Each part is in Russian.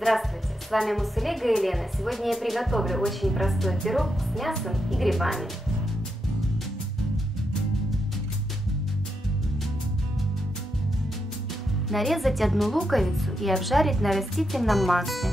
Здравствуйте, с вами Мусулега Елена. Сегодня я приготовлю очень простой пирог с мясом и грибами. Нарезать одну луковицу и обжарить на растительном масле.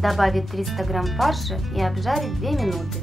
Добавить 300 грамм фарша и обжарить 2 минуты.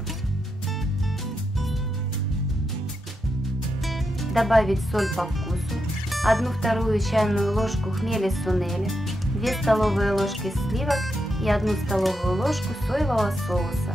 Добавить соль по вкусу, 1 вторую чайную ложку хмели сунели, 2 столовые ложки сливок и 1 столовую ложку соевого соуса.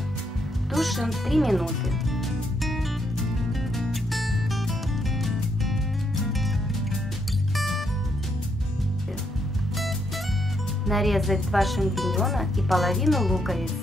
Тушим 3 минуты. Нарезать 2 шампиньона и половину луковицы.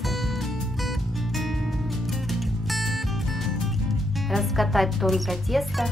Раскатать тонко тесто,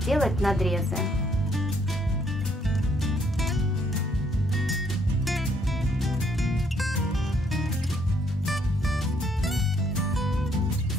сделать надрезы.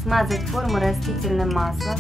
Смазать форму растительным маслом.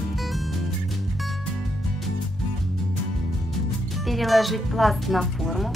Переложить пласт на форму.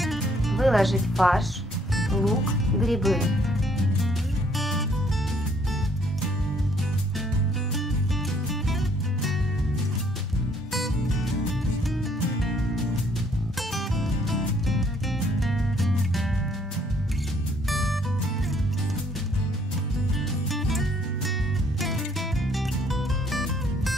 Выложить фарш, лук, грибы.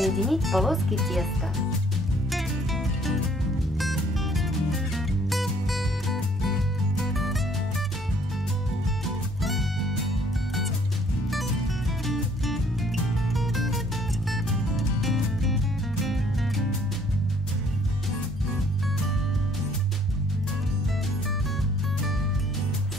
Соединить полоски теста.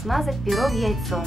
Смазать пирог яйцом.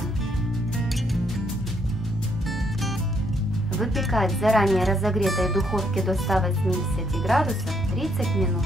Выпекать в заранее разогретой духовке до 180 градусов 30 минут.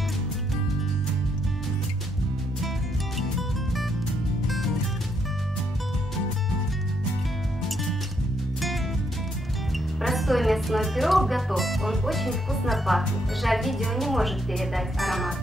Простой мясной пирог готов. Он очень вкусно пахнет. Жаль, видео не может передать аромат.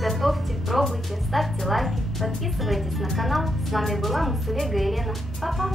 Готовьте, пробуйте, ставьте лайки, подписывайтесь на канал. С вами была Мусулега Елена. Папа!